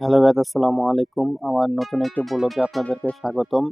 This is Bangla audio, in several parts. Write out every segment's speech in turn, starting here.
হ্যালো গাইজ আসসালামু আলাইকুম। আমার নতুন একটি ব্লগে আপনাদেরকে স্বাগতম।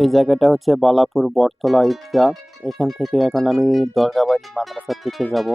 এই জায়গাটা হচ্ছে বালাপুর বটতলা ঈদগাহ এখান থেকে এখন আমি দরগাবাড়ি মাদ্রাসার দিকে যাব।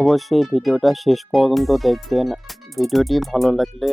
অবশ্যই ভিডিওটা শেষ পর্যন্ত দেখবেন। ভিডিওটি ভালো লাগলে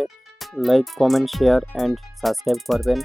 like, comment, share and subscribe করবেন।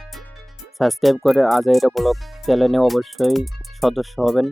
সাবস্ক্রাইব করে আজ আজাইরা ব্লগ চ্যানেলে অবশ্যই সদস্য হবেন।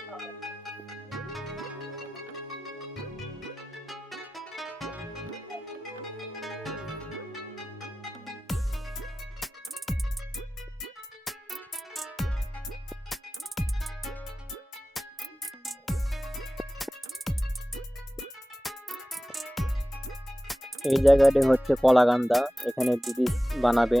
এই জায়গাটি হচ্ছে কলাগান্দা এখানে ব্রিজ বানাবে।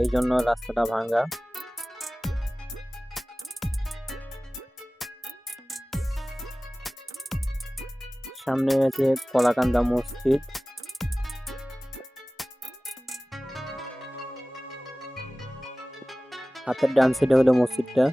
এই জন্য রাস্তাটা ভাঙ্গা। সামনে আছে কলাকান্দা মসজিদ। হাতের ডান সাইডে হলো মসজিদটা।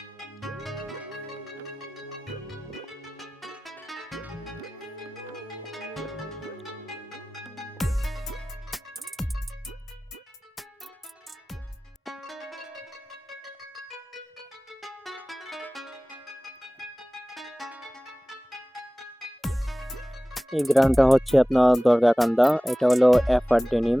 এই গ্রাউন্ডটা হচ্ছে আপনার দরগাকান্দা এটা হলো অ্যাপার ডেনিম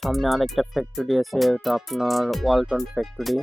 সামনে আরেকটা ফ্যাক্টরি আছে ওটা আপনার ওয়ালটন ফ্যাক্টরি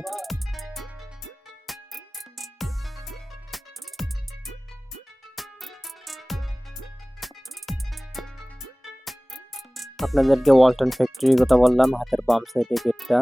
আপনাদেরকে ওয়ালটন ফ্যাক্টরির কথা বললাম, হাতের বাম সাইডে গেটটা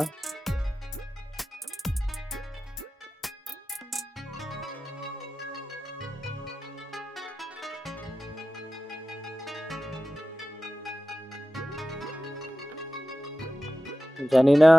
জানি না,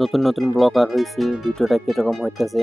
নতুন নতুন ব্লগার হয়েছি ভিডিওটা কীরকম হইতেছে।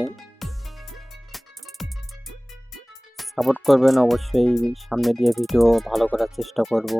সাপোর্ট করবেন অবশ্যই, সামনে দিয়ে ভিডিও ভালো করার চেষ্টা করব।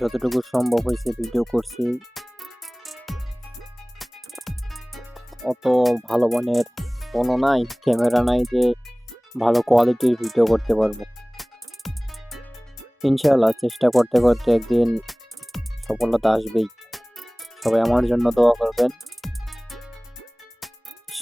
যতটুকু সম্ভব হয়েছে ভিডিও করছি। অত ভালো মানের ফোনও নাই, ক্যামেরা নাই যে ভালো কোয়ালিটির ভিডিও করতে পারব। ইনশাআল্লাহ চেষ্টা করতে করতে একদিন সফলতা আসবেই। সবাই আমার জন্য দোয়া করবেন।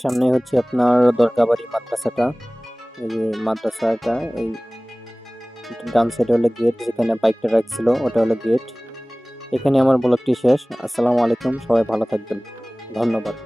সামনে হচ্ছে আপনার দরগাবাড়ি মাদ্রাসাটা। এই যে মাদ্রাসাটা, এই ডান সাইডে হলো গেট যেখানে বাইকটা রাখছিল, ওটা হলো গেট এখানে আমার ব্লগটি শেষ। আসসালামু আলাইকুম, সবাই ভালো থাকবেন। ধন্যবাদ।